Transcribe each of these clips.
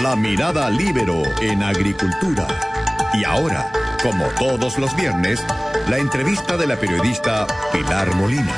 La mirada libero en agricultura. Y ahora, como todos los viernes, la entrevista de la periodista Pilar Molina.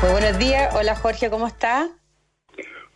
Muy buenos días. Hola Jorge, ¿cómo está?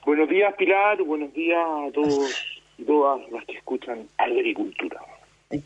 Buenos días Pilar, buenos días a todos y todas las que escuchan agricultura.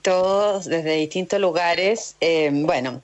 Todos desde distintos lugares. Eh, bueno,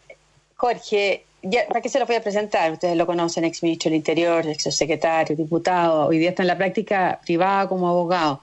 Jorge, ¿para qué se lo voy a presentar? Ustedes lo conocen, ex ministro del Interior, ex secretario, diputado, hoy día está en la práctica privada como abogado.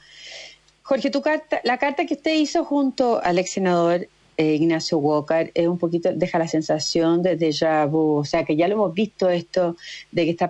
Jorge, tu carta, la carta que usted hizo junto al ex senador eh, Ignacio Walker es un poquito, deja la sensación de déjà vu, o sea que ya lo hemos visto esto, de que está,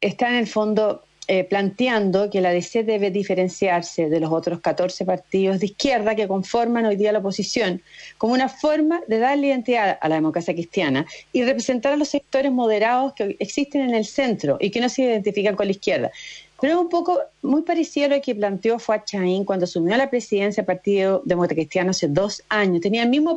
está en el fondo eh, planteando que la DC debe diferenciarse de los otros 14 partidos de izquierda que conforman hoy día la oposición, como una forma de darle identidad a la democracia cristiana y representar a los sectores moderados que existen en el centro y que no se identifican con la izquierda. Pero es un poco muy parecido a lo que planteó Fuad Chaín cuando asumió la presidencia del Partido Demócrata Cristiano hace dos años. Tenía el mismo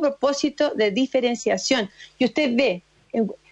propósito de diferenciación. Y usted ve,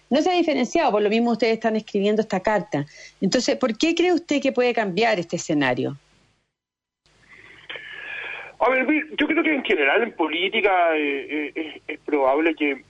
no se ha diferenciado, por lo mismo ustedes están escribiendo esta carta. Entonces, ¿por qué cree usted que puede cambiar este escenario? A ver, yo creo que en general en política eh, eh, es, probable que,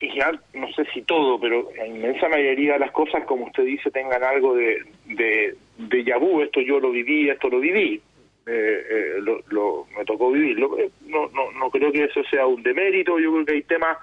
en no sé si todo, pero la inmensa mayoría de las cosas, como usted dice, tengan algo de, de, de yabú, esto yo lo viví, esto lo viví. Eh, lo, me tocó vivirlo. No, no, no creo que eso sea un demérito, yo creo que hay temas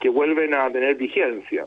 que vuelven a tener vigencia.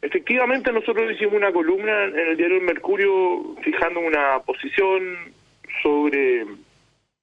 Efectivamente, nosotros hicimos una columna en el diario El Mercurio fijando una posición sobre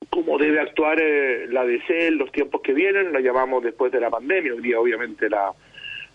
cómo debe actuar eh, la DC en los tiempos que vienen, la llamamos después de la pandemia, hoy día obviamente la,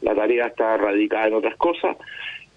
la tarea está radicada en otras cosas.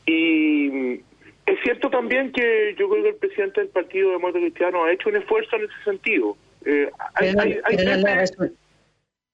Y es cierto también que yo creo que el presidente del Partido Demócrata Cristiano ha hecho un esfuerzo en ese sentido. Eh, hay,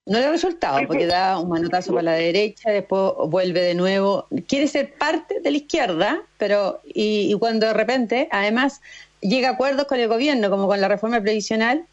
no le ha resultado, porque da un manotazo para la derecha, después vuelve de nuevo. Quiere ser parte de la izquierda, pero y, cuando de repente, además, llega a acuerdos con el gobierno, como con la reforma previsional,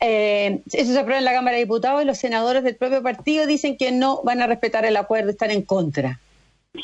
eh, eso se aprueba en la Cámara de Diputados y los senadores del propio partido dicen que no van a respetar el acuerdo, están en contra.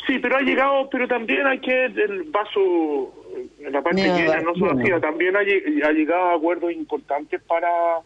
Sí, pero ha llegado, pero también hay que el vaso, en la parte que no se vacía, también ha, ha llegado a acuerdos importantes para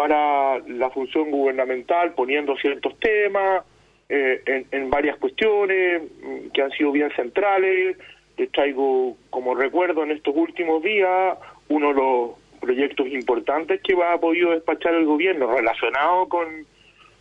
para la función gubernamental poniendo ciertos temas eh, en, varias cuestiones mm, que han sido bien centrales. Les traigo como recuerdo en estos últimos días uno de los proyectos importantes que va, ha podido despachar el gobierno relacionado con,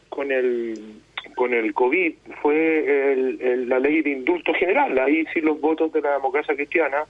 con el con el COVID fue la ley de indulto general. Ahí sí los votos de la democracia cristiana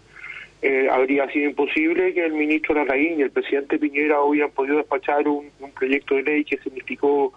eh, habría sido imposible que el ministro Larraín y el presidente Piñera hubieran podido despachar un, proyecto de ley que significó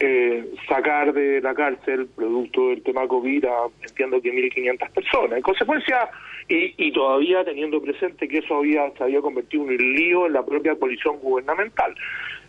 eh, sacar de la cárcel, producto del tema COVID, a, entiendo que 1.500 personas. En consecuencia, y, y, todavía teniendo presente que eso había, se había convertido en un lío en la propia coalición gubernamental.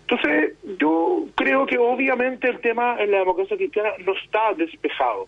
Entonces, yo creo que obviamente el tema en la democracia cristiana no está despejado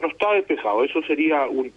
no está despejado. Eso sería un,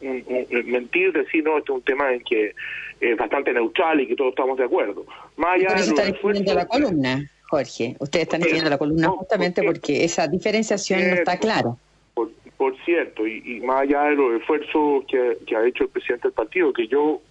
mentir, decir, no, este es un tema en que es bastante neutral y que todos estamos de acuerdo. Más allá de están escribiendo la columna, Jorge. Ustedes están escribiendo la columna justamente porque, esa diferenciación no está clara. Por, cierto, y, más allá de los esfuerzos que, ha hecho el presidente del partido, que yo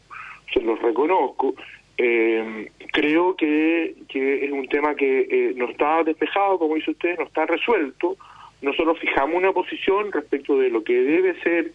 se los reconozco, eh, creo que, que es un tema que eh, no está despejado, como dice usted, no está resuelto, nosotros fijamos una posición respecto de lo que debe ser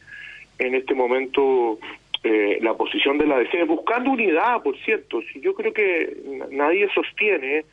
en este momento eh, la posición de la DC, buscando unidad, por cierto. Si yo creo que nadie sostiene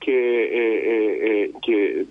que, eh, eh, que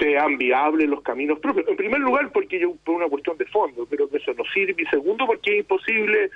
sean viables los caminos propios. En primer lugar, porque yo, por una cuestión de fondo, creo que eso no sirve. Y segundo, porque es imposible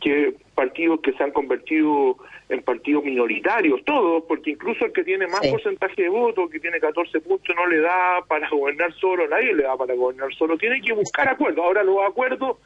que partidos que se han convertido en partidos minoritarios, todos, porque incluso el que tiene más porcentaje de votos, que tiene 14 puntos, no le da para gobernar solo, nadie le da para gobernar solo, tiene que buscar acuerdos. Ahora los acuerdos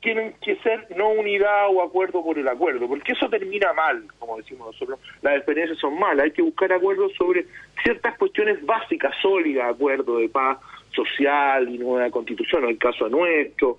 tienen que ser no unidad o acuerdo por el acuerdo, porque eso termina mal, como decimos nosotros, las experiencias son malas, hay que buscar acuerdos sobre ciertas cuestiones básicas, sólidas, acuerdo de paz social y nueva constitución, en el caso nuestro,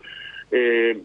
eh,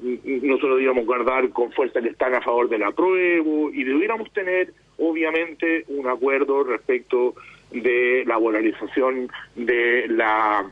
nosotros debíamos guardar con fuerza que están a favor del apruebo y debiéramos tener obviamente un acuerdo respecto de la polarización de la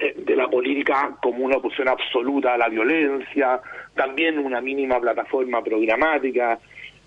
eh, de la política como una oposición absoluta a la violencia, también una mínima plataforma programática,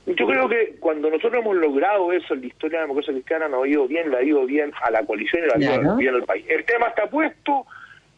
yo creo que cuando nosotros hemos logrado eso en la historia de la democracia cristiana, nos ha ido bien, le ha ido bien a la coalición y le ha ido bien al país. El tema está puesto,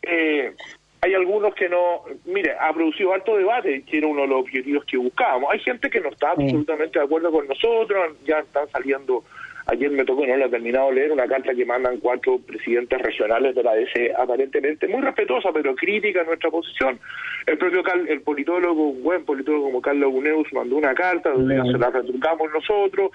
eh, hay algunos que no, mire, ha producido alto debate, que era uno de los objetivos que buscábamos. Hay gente que no está absolutamente de acuerdo con nosotros, ya están saliendo Ayer me tocó, no lo he terminado de leer, una carta que mandan cuatro presidentes regionales de la DC, aparentemente muy respetuosa, pero crítica a nuestra posición. El propio el politólogo, un buen politólogo como Carlos Guneus, mandó una carta donde se la retrucamos nosotros,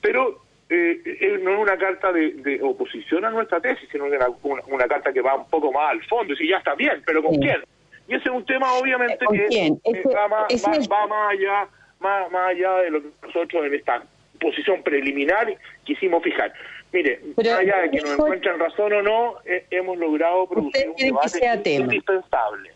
pero eh, eh, no es una carta de, oposición a nuestra tesis, sino una, una, carta que va un poco más al fondo, y si ya está bien, pero ¿con quién? Y ese es un tema obviamente que va, más, va, más allá más, más allá de lo que nosotros en esta posición preliminar quisimos fijar. Mire, más allá de que nos encuentren razón o no, eh, hemos logrado producir un debate indispensable.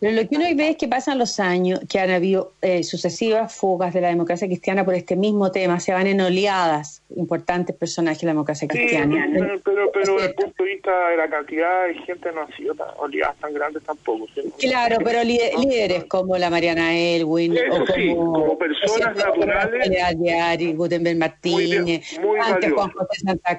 Pero lo que uno ve es que pasan los años, que han habido eh, sucesivas fugas de la democracia cristiana por este mismo tema, se van en oleadas importantes personajes de la democracia cristiana. Sí, pero, pero, desde el punto de vista de la cantidad de gente no ha sido tan, oleadas tan grandes tampoco. Claro, pero líderes como la Mariana Elwin, o como, personas naturales. Diari, Gutenberg Martínez, antes Juan José Santa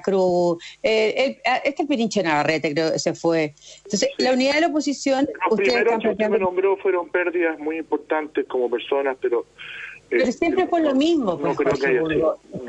Cruz, eh, es que el Pirinche Navarrete creo que se fue. Entonces, la unidad de la oposición... ustedes me nombró fueron pérdidas muy importantes como personas, pero... Eh, pero siempre fue lo mismo, pues,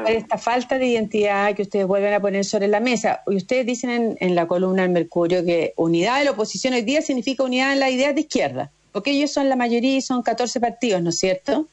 esta falta de identidad que ustedes vuelven a poner sobre la mesa. Y ustedes dicen en, la columna del Mercurio que unidad de la oposición hoy día significa unidad en la idea de izquierda, porque ellos son la mayoría y son 14 partidos, ¿no es cierto?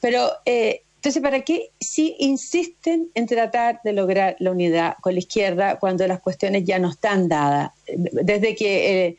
Pero eh, entonces, ¿para qué si insisten en tratar de lograr la unidad con la izquierda cuando las cuestiones ya no están dadas? Desde que eh,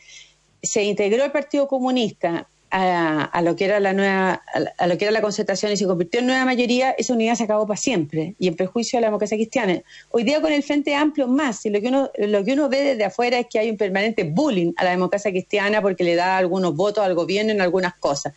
se integró el Partido Comunista a, lo que era la nueva a, lo que era la concertación y se convirtió en nueva mayoría, esa unidad se acabó para siempre y en perjuicio de la democracia cristiana. Hoy día con el Frente Amplio más, y lo que uno lo que uno ve desde afuera es que hay un permanente bullying a la democracia cristiana porque le da algunos votos al gobierno en algunas cosas.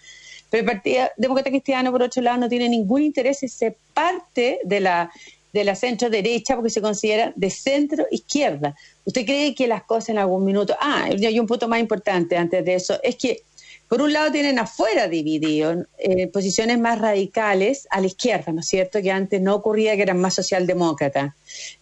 Pero el Partido Demócrata Cristiano, por otro lado, no tiene ningún interés en ser parte de la de la centro derecha porque se considera de centro izquierda. ¿Usted cree que las cosas en algún minuto... Ah, hay un punto más importante antes de eso, es que por un lado tienen afuera dividido eh, posiciones más radicales a la izquierda, ¿no es cierto? Que antes no ocurría, que eran más socialdemócratas.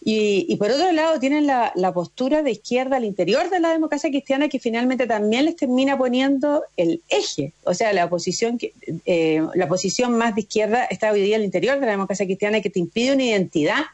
Y, y por otro lado tienen la, postura de izquierda al interior de la democracia cristiana que finalmente también les termina poniendo el eje. O sea, la posición, eh, la posición más de izquierda está hoy día al interior de la democracia cristiana que te impide una identidad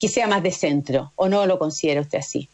que sea más de centro. ¿O no lo considera usted así?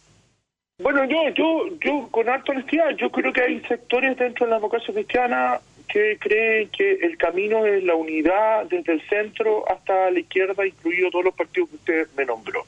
Bueno, yo, yo, yo con alta honestidad, yo creo que hay sectores dentro de la democracia cristiana que creen que el camino es la unidad desde el centro hasta la izquierda, incluido todos los partidos que usted me nombró.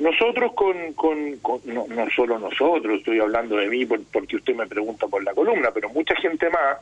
Nosotros con, con, no, no, solo nosotros, estoy hablando de mí porque usted me pregunta por la columna, pero mucha gente más,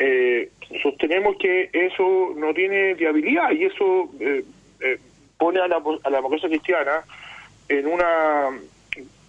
eh, sostenemos que eso no tiene viabilidad y eso eh, eh, pone a la, a la democracia cristiana en una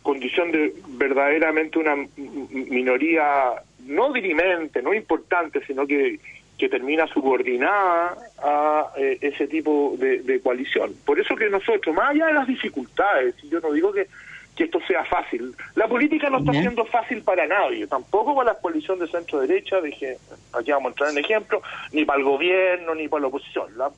condición de verdaderamente una minoría no dirimente, no importante, sino que, que termina subordinada a eh, ese tipo de, coalición. Por eso que nosotros, más allá de las dificultades, y yo no digo que, que esto sea fácil, la política no está siendo fácil para nadie, tampoco para la coalición de centro-derecha, dije, aquí vamos a entrar en ejemplo, ni para el gobierno, ni para la oposición. La,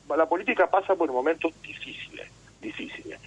la política pasa por momentos difíciles, difíciles.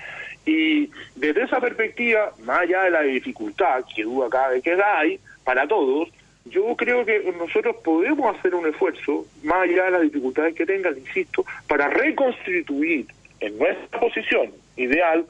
Y desde esa perspectiva, más allá de la dificultad que duda vez que hay para todos, yo creo que nosotros podemos hacer un esfuerzo, más allá de las dificultades que tengan, insisto, para reconstituir en nuestra posición ideal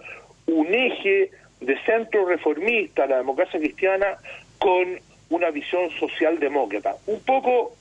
un eje de centro reformista, la democracia cristiana, con una visión socialdemócrata. Un poco,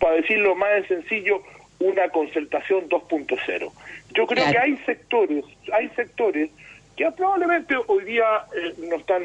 para decirlo más de sencillo, una concertación 2.0. Yo creo que hay sectores, hay sectores que probablemente hoy día eh, no están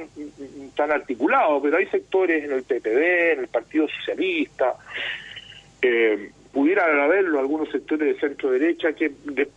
tan articulados, pero hay sectores en el PPD, en el Partido Socialista, eh, pudieran haberlo algunos sectores de centro derecha que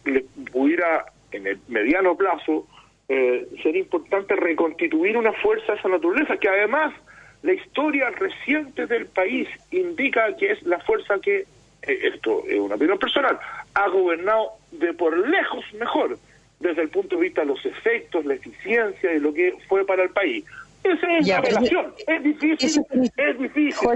les pudiera en el mediano plazo eh, ser importante reconstituir una fuerza de esa naturaleza que además la historia reciente del país indica que es la fuerza que esto es una opinión personal, ha gobernado de por lejos mejor desde el punto de vista de los efectos, la eficiencia y lo que fue para el país. Esa es la relación. Es difícil, es difícil,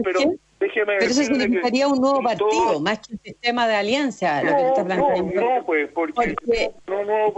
pero Pero eso significaría un nuevo partido, más que un sistema de alianza, no, lo que está planteando. No, pues, porque...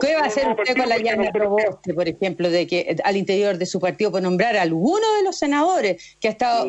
¿Qué va a hacer usted con la llana Roboste, por ejemplo, de que al interior de su partido puede nombrar a alguno de los senadores que ha estado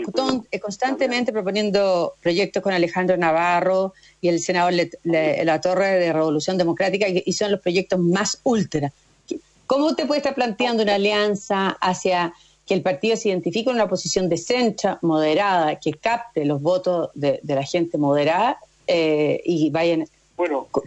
eh, constantemente proponiendo proyectos con Alejandro Navarro y el senador La Torre de Revolución Democrática, y son los proyectos más ultra? ¿Cómo usted puede estar planteando una alianza hacia que el partido se identifique en una posición de centro, moderada, que capte los votos de, la gente moderada eh, y vayan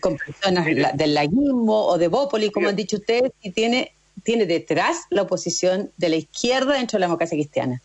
con, personas del laguismo o de Bópoli, como han dicho ustedes, y tiene, tiene detrás la oposición de la izquierda dentro de la democracia cristiana.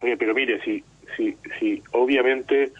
pero mire, si, si, si obviamente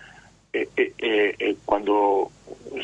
eh, eh, cuando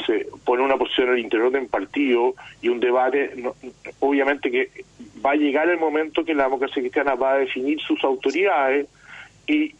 se pone una posición al interior de un partido y un debate, obviamente que va a llegar el momento que la democracia cristiana va a definir sus autoridades y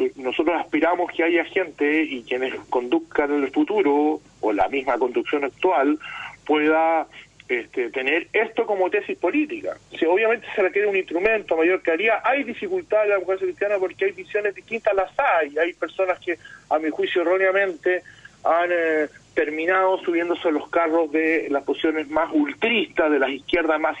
nosotros aspiramos que haya gente y quienes conduzcan el futuro o la misma conducción actual pueda este, tener esto como tesis política. Si obviamente se requiere un instrumento mayor claridad, hay dificultades en la democracia cristiana porque hay visiones distintas, las hay. Hay personas que, a mi juicio, erróneamente han eh, terminado subiéndose a los carros de las posiciones más ultristas, de las izquierdas más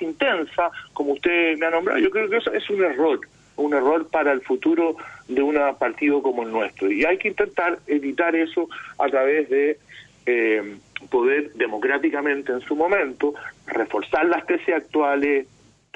intensas, como usted me ha nombrado. Yo creo que eso es un error, un error para el futuro de un partido como el nuestro. Y hay que intentar evitar eso a través de eh, poder democráticamente en su momento reforzar las tesis actuales,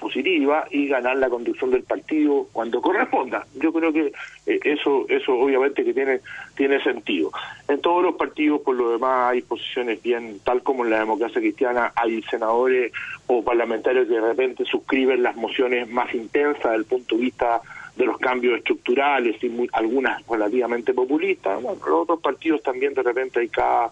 positiva y ganar la conducción del partido cuando corresponda. Yo creo que eh, eso eso obviamente que tiene tiene sentido. En todos los partidos por lo demás hay posiciones bien tal como en la democracia cristiana hay senadores o parlamentarios que de repente suscriben las mociones más intensas desde el punto de vista de los cambios estructurales y algunas relativamente populistas. Bueno, los otros partidos también de repente hay cada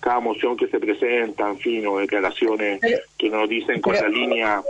cada moción que se presenta, en fin, o declaraciones que nos dicen con la línea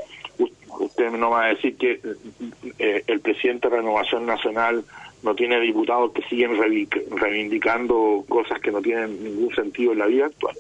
usted no va a decir que eh, el presidente de Renovación Nacional no tiene diputados que siguen reivindicando cosas que no tienen ningún sentido en la vida actual.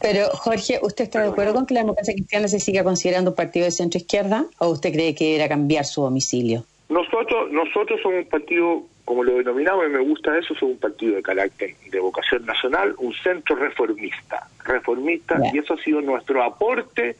Pero, Jorge, ¿usted está de acuerdo con que la democracia cristiana se siga considerando un partido de centro izquierda o usted cree que era cambiar su domicilio? Nosotros, nosotros somos un partido, como lo denominamos, y me gusta eso, somos un partido de carácter de vocación nacional, un centro reformista, reformista, y eso ha sido nuestro aporte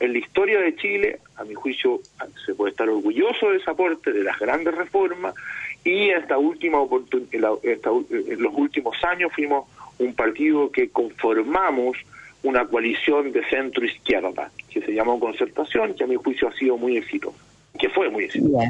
en la historia de Chile, a mi juicio, se puede estar orgulloso de ese aporte, de las grandes reformas, y en, esta última en, los últimos años fuimos un partido que conformamos una coalición de centro izquierda, que se llamó Concertación, que a mi juicio ha sido muy exitosa, que fue muy exitosa.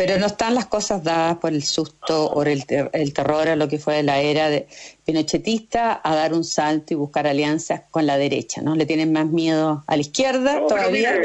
Pero no están las cosas dadas por el susto o el, el terror a lo que fue la era de pinochetista a dar un salto y buscar alianzas con la derecha, ¿no? Le tienen más miedo a la izquierda todavía.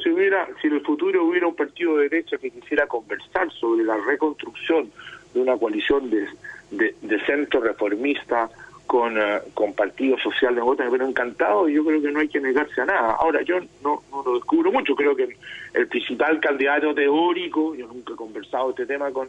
si, hubiera, si en el futuro hubiera un partido de derecha que quisiera conversar sobre la reconstrucción de una coalición de, de, de centro reformista con, uh, con partidos sociales pero encantado y yo creo que no hay que negarse a nada. Ahora, yo no, no lo descubro mucho, creo que el principal candidato teórico, yo nunca he conversado este tema con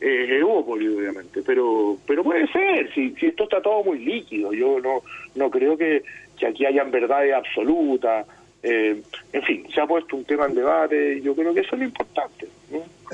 eh, obviamente, pero pero puede ser, si, si esto está todo muy líquido, yo no no creo que, que aquí hayan verdades absolutas, eh, en fin, se ha puesto un tema en debate, yo creo que eso es lo importante.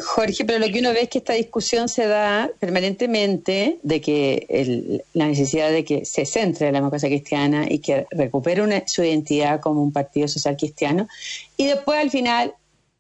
Jorge, pero lo que uno ve es que esta discusión se da permanentemente de que la necesidad de que se centre la democracia cristiana y que recupere su identidad como un partido social cristiano, y después al final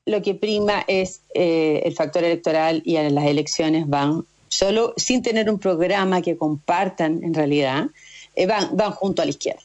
lo que prima es eh, el factor electoral y las elecciones van solo sin tener un programa que compartan en realidad, eh, van, van junto a la izquierda.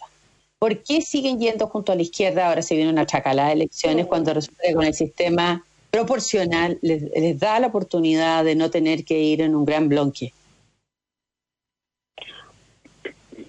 ¿Por qué siguen yendo junto a la izquierda? Ahora se viene una chacalada de elecciones cuando resulta que con el sistema proporcional les, da la oportunidad de no tener que ir en un gran bloque.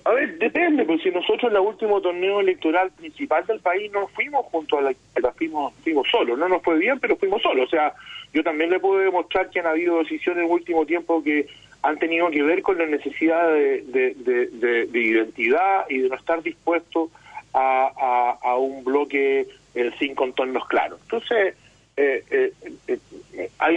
A ver, depende, porque si nosotros en el último torneo electoral principal del país no fuimos junto a la, fuimos, fuimos solos, no nos fue bien, pero fuimos solos. O sea, yo también le puedo demostrar que han habido decisiones en el último tiempo que han tenido que ver con la necesidad de, identidad y de no estar dispuesto a, a, un bloque eh, sin contornos claros. Entonces, eh, eh, eh, hay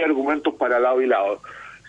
argumentos para lado y lado.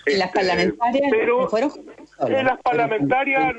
las este, parlamentarias pero en las parlamentarias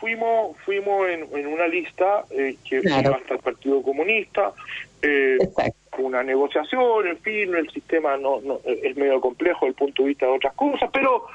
fuimos fuimos en, una lista que iba hasta el Partido Comunista una negociación, en fin, el sistema no, no es medio complejo desde el punto de vista de otras cosas, pero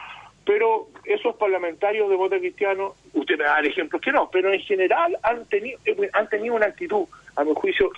pero esos parlamentarios de voto cristiano, usted me da ejemplos que no, pero en general han tenido han tenido una actitud, a mi juicio,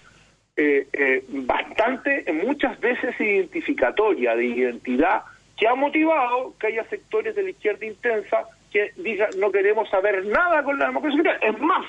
eh, eh, bastante, muchas veces identificatoria de identidad, que ha motivado que haya sectores de la izquierda intensa que digan no queremos saber nada con la democracia. Es más,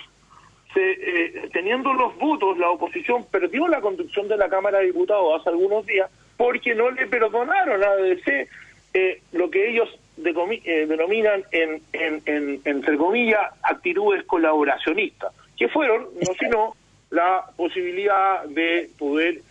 eh, teniendo los votos, la oposición perdió la conducción de la Cámara de Diputados hace algunos días porque no le perdonaron a ADC eh, lo que ellos eh, denominan, en, en, entre comillas, actitudes colaboracionistas, que fueron, no sino, la posibilidad de poder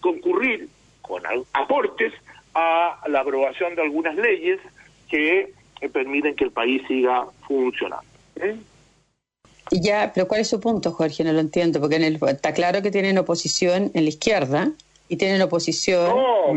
concurrir con aportes a la aprobación de algunas leyes que permiten que el país siga funcionando. Ya, pero ¿cuál es su punto, Jorge? No lo entiendo, porque en el, está claro que tienen oposición en la izquierda y tienen oposición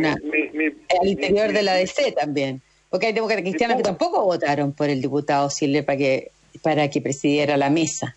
al interior de la DC también. Porque hay demócratas cristianos que tampoco votaron por el diputado Sile para que, para que presidiera la mesa.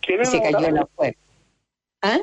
¿Quiénes se cayó en la puerta. ¿Ah?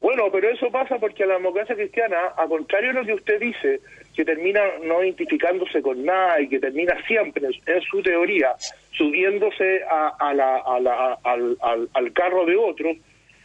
Bueno, pero eso pasa porque la democracia cristiana, a contrario de lo que usted dice, que termina no identificándose con nada y que termina siempre, en su teoría, subiéndose a, la, al, carro de otros,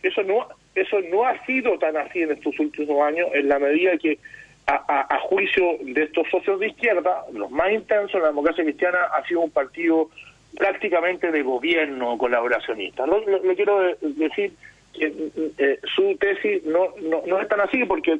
eso no, eso no ha sido tan así en estos últimos años, en la medida que, a, juicio de estos socios de izquierda, los más intensos, la democracia cristiana ha sido un partido prácticamente de gobierno colaboracionista. No, quiero decir eh, su tesis no, no, no es tan así porque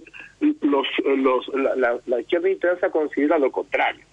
los, los, la, la, izquierda intensa considera lo contrario.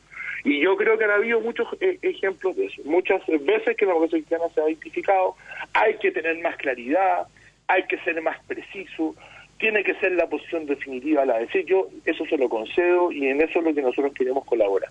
Y yo creo que han habido muchos eh, ejemplos de eso. Muchas veces que la democracia cristiana se ha identificado, hay que tener más claridad, hay que ser más preciso, tiene que ser la posición definitiva la decir yo eso se lo concedo y en eso es lo que nosotros queremos colaborar.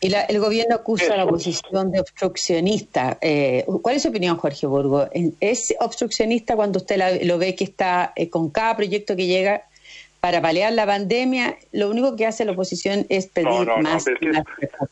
Y el gobierno acusa a la oposición de obstruccionista. Eh, ¿Cuál es su opinión, Jorge Burgo? ¿Es obstruccionista cuando usted lo ve que está eh, con cada proyecto que llega para paliar la pandemia? Lo único que hace la oposición es pedir más.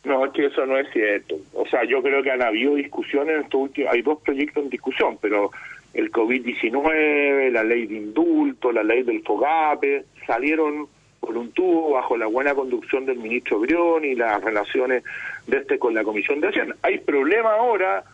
No, es que eso no es cierto. O sea, yo creo que han habido discusiones en estos últimos. Hay dos proyectos en discusión, pero el COVID-19, la ley de indulto, la ley del FOGAPE, salieron por un tubo bajo la buena conducción del ministro Brión y las relaciones de este con la Comisión de Hacienda. Hay problema ahora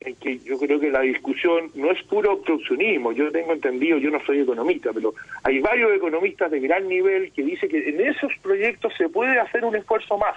en que yo creo que la discusión no es puro obstruccionismo, yo tengo entendido, yo no soy economista, pero hay varios economistas de gran nivel que dicen que en esos proyectos se puede hacer un esfuerzo más.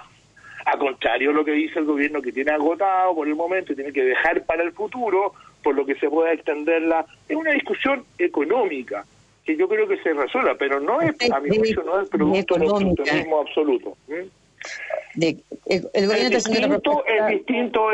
A contrario de lo que dice el gobierno que tiene agotado por el momento y tiene que dejar para el futuro, por lo que se pueda extenderla, es una discusión económica que yo creo que se resuelva, pero no es, a mi juicio, no es producto del oportunismo absoluto. De, el, gobierno es distinto, es distinto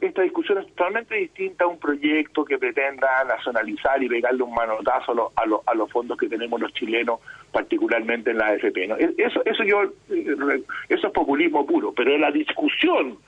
esta discusión es totalmente distinta a un proyecto que pretenda nacionalizar y pegarle un manotazo a, a, los fondos que tenemos los chilenos, particularmente en la AFP. ¿no? E, eso, eso, yo, eh, eso es populismo puro, pero la discusión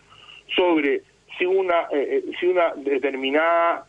sobre si una, eh, eh, si una determinada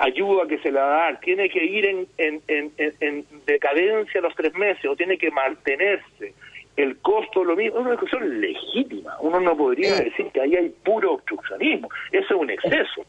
ayuda que se le va a dar tiene que ir en, en, en, en decadencia los tres meses o tiene que mantenerse el costo lo mismo, es una discusión legítima. Uno no podría decir que ahí hay puro obstruccionismo. Eso es un exceso.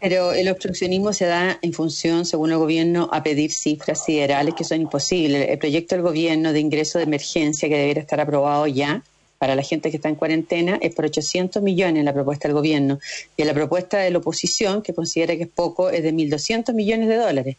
Pero el obstruccionismo se da en función, según el gobierno, a pedir cifras siderales que son imposibles. El proyecto del gobierno de ingreso de emergencia que debería estar aprobado ya para la gente que está en cuarentena es por 800 millones en la propuesta del gobierno y en la propuesta de la oposición, que considera que es poco, es de 1.200 millones de dólares.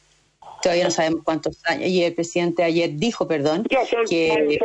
Todavía no sabemos cuántos años. Y el presidente ayer dijo, perdón, que,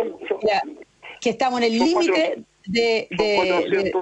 que estamos en el límite de, de,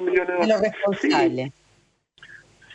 lo responsable.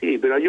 Sí. pero hay,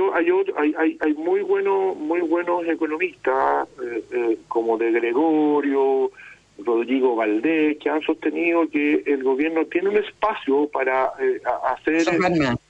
hay, hay, hay, muy buenos muy buenos economistas eh, eh, como de Gregorio, Rodrigo Valdés, que han sostenido que el gobierno tiene un espacio para eh, hacer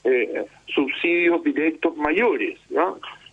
eh, subsidios directos mayores.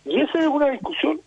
Y esa es una discusión,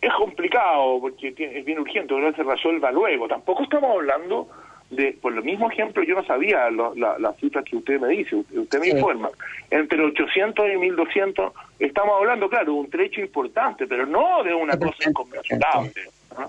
es complicado, porque es bien urgente, no se resuelva luego. Tampoco estamos hablando de, por lo mismo ejemplo, yo no sabía las cifras que usted me dice, usted me informa. Entre 800 y 1200, estamos hablando, claro, de un trecho importante, pero no de una cosa inconmensurable.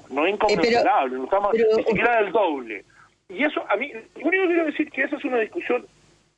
¿No? es inconmensurable, no estamos ni siquiera del doble. Y eso, a mí, lo único que quiero decir que eso es una discusión,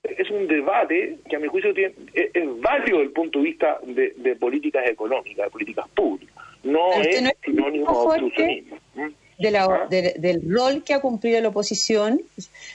es un debate que a mi juicio tiene, es, válido desde el punto de vista de, de políticas económicas, de políticas públicas. No es, sinónimo de obstruccionismo. ¿Ah? del rol que ha cumplido la oposición.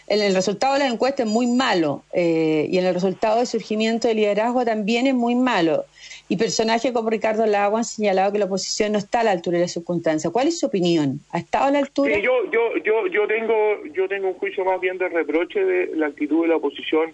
En el resultado de la encuesta es muy malo eh, y en el resultado de surgimiento de liderazgo también es muy malo. Y personajes como Ricardo Lago han señalado que la oposición no está a la altura de las circunstancias. ¿Cuál es su opinión? ¿Ha estado a la altura? yo, yo, yo, yo, tengo, yo tengo un juicio más bien de reproche de la actitud de la oposición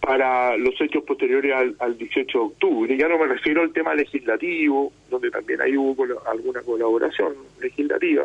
para los hechos posteriores al, 18 de octubre. Ya no me refiero al tema legislativo, donde también ahí hubo alguna colaboración legislativa.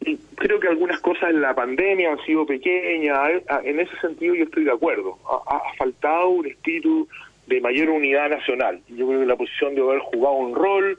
Y creo que algunas cosas en la pandemia han sido pequeñas. En ese sentido yo estoy de acuerdo. Ha, faltado un espíritu de mayor unidad nacional. Yo creo que la posición de haber jugado un rol.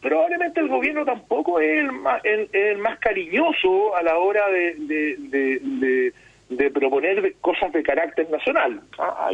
Probablemente el gobierno tampoco es el más, el, más cariñoso a la hora de, de de proponer cosas de carácter nacional. Ah,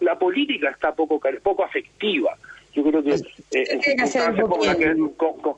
la, política está poco poco afectiva. Yo creo que eh, en circunstancias como la que con,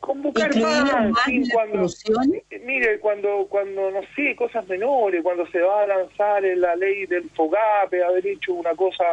convocar más, cuando, eh, mire, cuando, cuando, no sé, cosas menores, cuando se va a lanzar en la ley del FOGAPE, haber hecho una cosa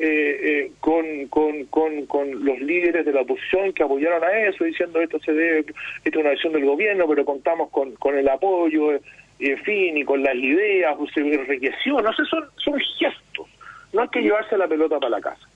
eh, eh, con, con, con, con los líderes de la oposición que apoyaron a eso, diciendo esto se debe, esto es una decisión del gobierno, pero contamos con, con el apoyo en fin, y con las ideas, pues, se enriqueció, no sé, son, son gestos, no hay que llevarse la pelota para la casa.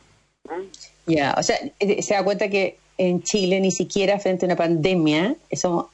Ya, o sea, eh, se da cuenta que en Chile ni siquiera frente a una pandemia eso,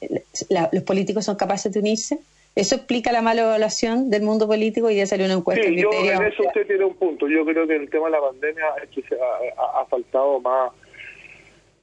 los políticos son capaces de unirse. ¿Eso explica la mala evaluación del mundo político y ya salió una encuesta? Sí, yo, en eso usted tiene un punto. Yo creo que el tema de la pandemia es que se ha faltado más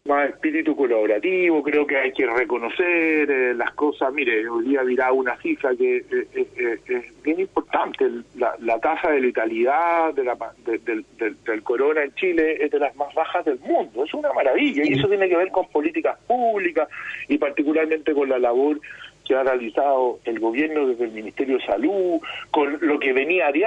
más espíritu colaborativo, creo que hay que reconocer eh, las cosas. Mire, hoy día dirá una cifra que eh, eh, es bien importante, la, tasa de letalidad de la, del, del, corona en Chile es de las más bajas del mundo, es una maravilla y eso tiene que ver con políticas públicas y particularmente con la labor que ha realizado el gobierno desde el Ministerio de Salud, con lo que venía de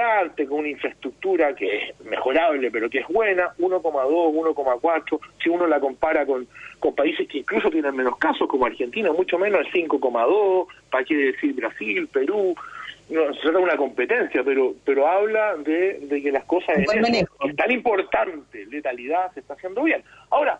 arte, con una infraestructura que es mejorable, pero que es buena, 1,2, 1,4, si uno la compara con, con países que incluso tienen menos casos, como Argentina, mucho menos, es 5,2, para qué decir Brasil, Perú, no se trata de una competencia, pero pero habla de, de que las cosas en es tan importante, letalidad, se está haciendo bien. Ahora,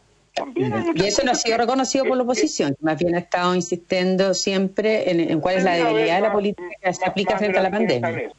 y eso no ha sido reconocido por la oposición, más bien ha estado insistiendo siempre en, cuál es la debilidad de la política que se aplica frente a la pandemia.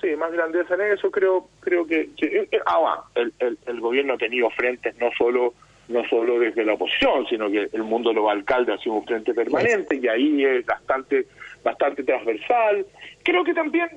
Sí, más grandeza en eso, creo creo que, eh, eh, ah, el, el, gobierno ha tenido frentes no solo no solo desde la oposición, sino que el mundo de los alcaldes ha sido un frente permanente y ahí es bastante bastante transversal. Creo que también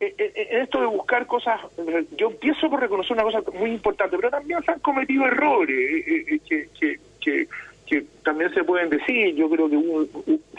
esto de buscar cosas, yo empiezo por reconocer una cosa muy importante, pero también se han cometido errores que, que, que, también se pueden decir. Yo creo que hubo,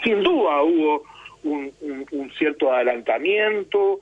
sin duda hubo un, un, cierto adelantamiento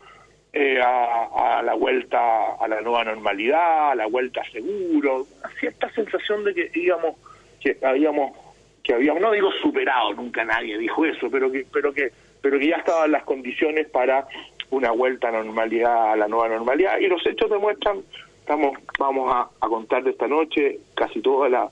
a, a, la vuelta a la nueva normalidad, a la vuelta seguro, una cierta sensación de que íbamos, que habíamos, que habíamos, no digo superado, nunca nadie dijo eso, pero que, pero que, pero que ya estaban las condiciones para una vuelta a normalidad, a la nueva normalidad, y los hechos demuestran, estamos, vamos a, contar de esta noche, casi toda la,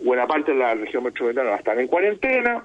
buena parte de la región metropolitana va a estar en cuarentena,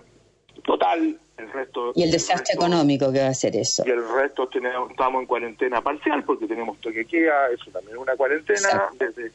total, el resto... Y el desastre económico que va a ser eso. Y el resto tenemos, estamos en cuarentena parcial, porque tenemos toque queda, eso también es una cuarentena, desde...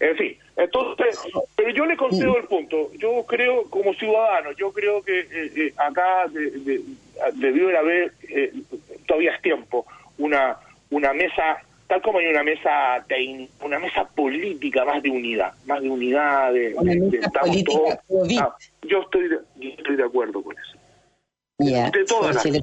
En fin, entonces, pero yo le concedo el punto. Yo creo, como ciudadano, yo creo que eh, eh, acá de, debió haber eh, todavía es tiempo, una, una mesa, tal como hay una mesa una mesa política más de unidad, más de unidad, de, ah, yo, estoy de, estoy de acuerdo con eso. de todas las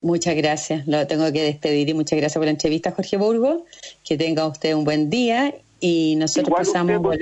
Muchas gracias. Lo tengo que despedir y muchas gracias por la entrevista, Jorge Burgo. Que tenga usted un buen día y nosotros pasamos.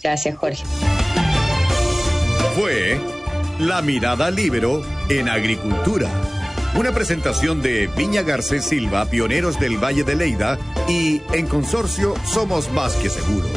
Gracias, Jorge. Fue La Mirada Libero en Agricultura una presentación de Viña Garcés Silva, pioneros del Valle de Leida, y en consorcio Somos Más que Seguros.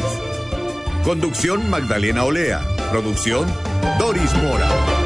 Conducción Magdalena Olea. Producción Doris Mora.